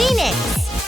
Phoenix.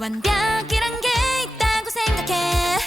완벽이란 게 있다고 생각해.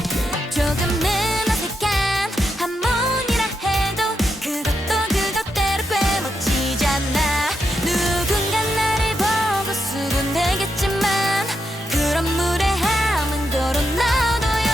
조금은 어색한 한문이라 해도 그것도 그것대로 꽤 멋지잖아. 누군가 나를 보고 수군 되겠지만 그런 무례함은 도로 놔둬요.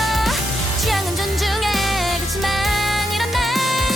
취향은 존중해. 그렇지만 이런 날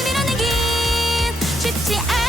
밀어내긴 쉽지 않아.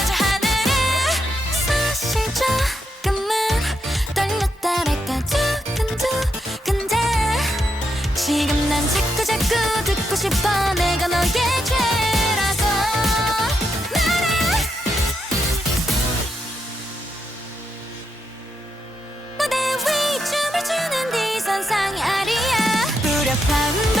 パンダ